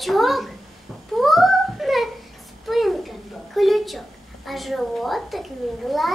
качок повна спинка ключок, а животик мігла.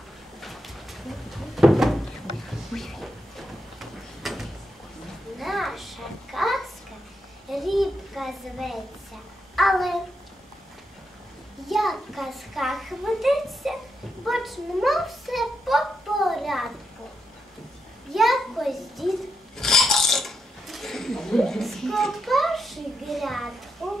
Skopasz grato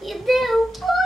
E deu.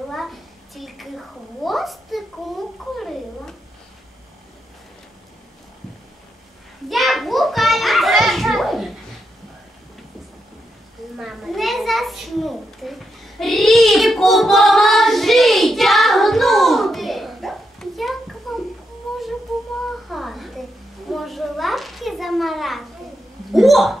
우!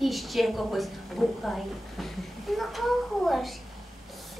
і ще когось гукає. Ну кого ж?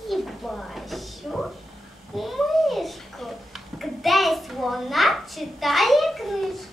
Хіба що? Мишку. Десь вона читає книжку.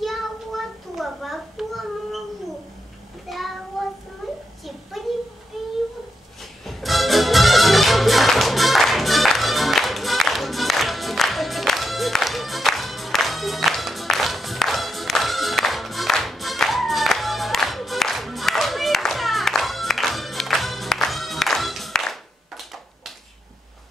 Я готова.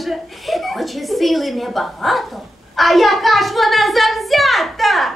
може. Хоч і сили небагато. А яка ж вона завзята?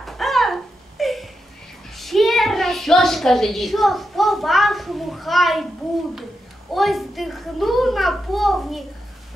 Ще раз. Що ж каже дід? Що по-вашому хай буде. Ось дихну на повні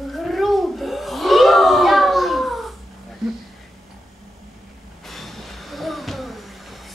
груди.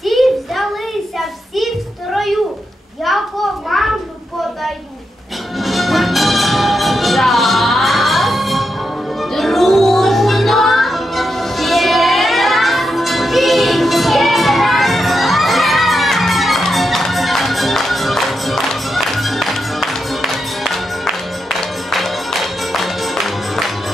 Всі взялися, всі в строю. Я команду подаю.